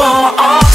Oh.